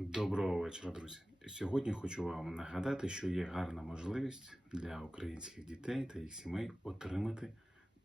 Доброго вечора, друзі. Сьогодні хочу вам нагадати, що є гарна можливість для українських дітей та їх сімей отримати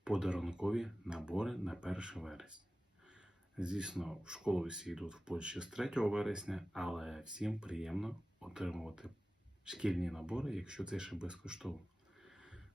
подарункові набори на 1 вересня. Звісно, в школу всі йдуть в Польщі з 3 вересня, але всім приємно отримувати шкільні набори, якщо це ще безкоштовно.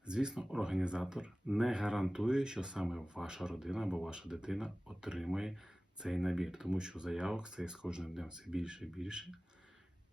Звісно, організатор не гарантує, що саме ваша родина або ваша дитина отримає цей набір, тому що заявок це з кожним днем все більше і більше.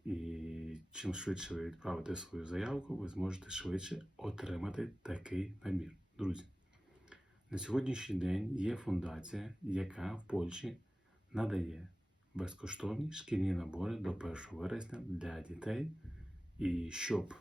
І чим швидше ви відправите свою заявку, ви зможете швидше отримати такий набір. Друзі, на сьогоднішній день є фундація, яка в Польщі надає безкоштовні шкільні набори до 1 вересня для дітей. І щоб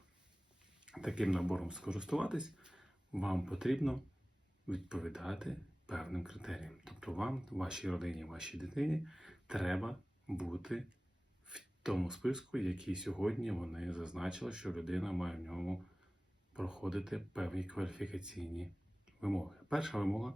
таким набором скористуватись, вам потрібно відповідати певним критеріям. Тобто вам, вашій родині, вашій дитині треба бути в тому списку, який сьогодні вони зазначили, що людина має в ньому проходити певні кваліфікаційні вимоги. Перша вимога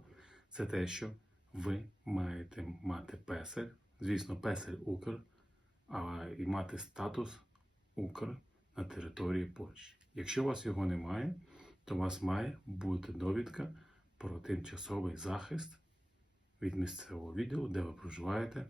це те, що ви маєте мати песель, звісно, песель Укр, а і мати статус Укр на території Польщі. Якщо у вас його немає, то у вас має бути довідка про тимчасовий захист від місцевого відділу, де ви проживаєте,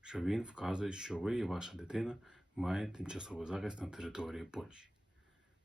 що він вказує, що ви і ваша дитина має тимчасовий захист на території Польщі.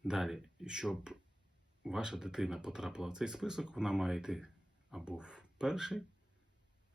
Далі, щоб ваша дитина потрапила в цей список, вона має йти або в перший,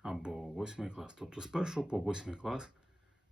або в восьмий клас. Тобто з першого по восьмий клас,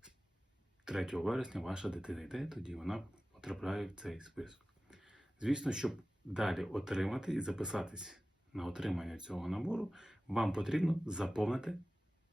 з 3 вересня ваша дитина йде, тоді вона потрапляє в цей список. Звісно, щоб далі отримати і записатись на отримання цього набору, вам потрібно заповнити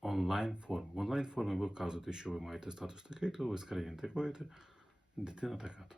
онлайн-форму. В онлайн-формі ви вказуєте, що ви маєте статус такий, то ви з країни такої-то, дитина така-то.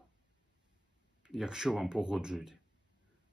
Якщо вам погоджують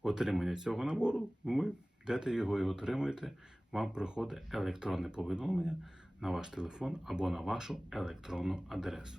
отримання цього набору, ви йдете його і отримуєте, вам приходить електронне повідомлення на ваш телефон або на вашу електронну адресу.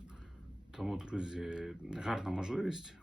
Тому, друзі, гарна можливість,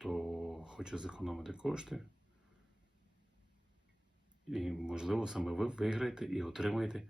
хто хоче зекономити кошти. І, можливо, саме ви виграєте і отримаєте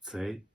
цей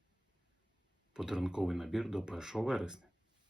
подарунковий набір до 1 вересня.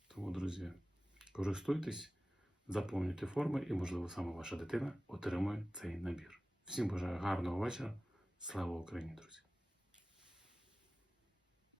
Тому, друзі, користуйтесь, заповнюйте форми і, можливо, саме ваша дитина отримує цей набір. Всім бажаю гарного вечора. Слава Україні, друзі!